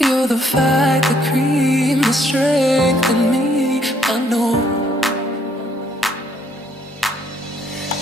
you're the fat, the cream, the strength in me. I know.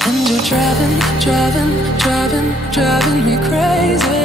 And you're driving, driving, driving, driving me crazy.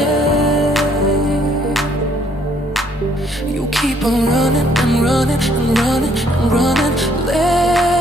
You keep on running and running and running and running lately.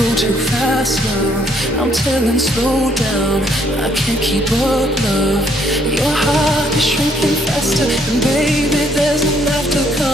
Go too fast, love. I'm telling, slow down. I can't keep up, love. Your heart is shrinking faster, and baby, there's no laughter coming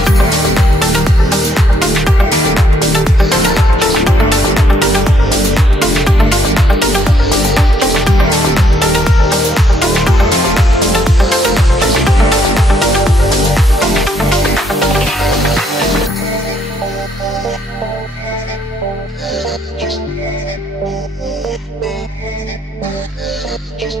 Just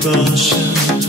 devotion.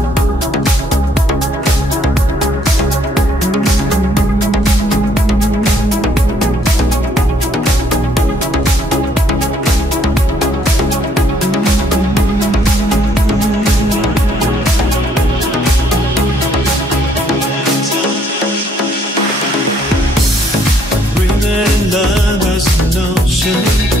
love has no shame.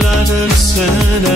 Love and sand